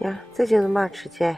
呀，这就是马齿苋，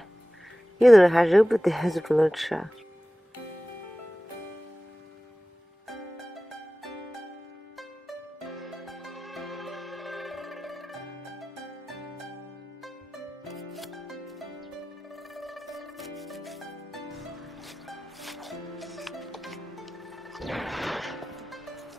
有的人还肉不得，还 是不能吃。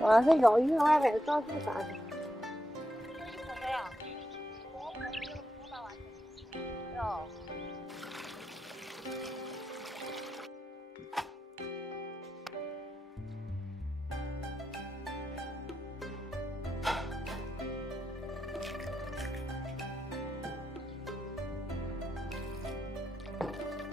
哇，这要鱼外面长这么大的。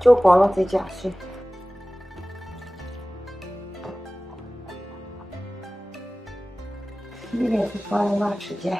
搅光了再加水。里面是放的马齿苋，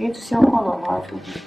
给这小黄瓜挖出去。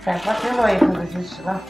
饭花蒸了以后就就是了。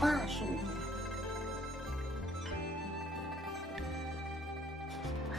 花树，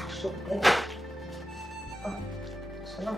树的，哦，是了。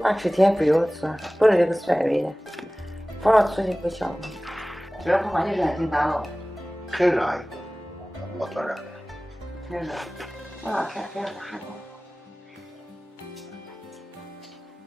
马齿苋不要吃，不是这个酸味的，放了出去不香。这不管你热挺大了，很热。没多热，太热。啊，天天寒的。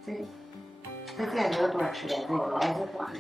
这这这要多吃点，这个爱是惯的。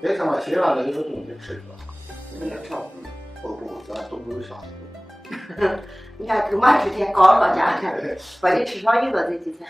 别他妈新来的有东西吃去了。没有吃。不不，咱都没有想。你看，跟妈之前刚了家，把你吃上瘾了这几天。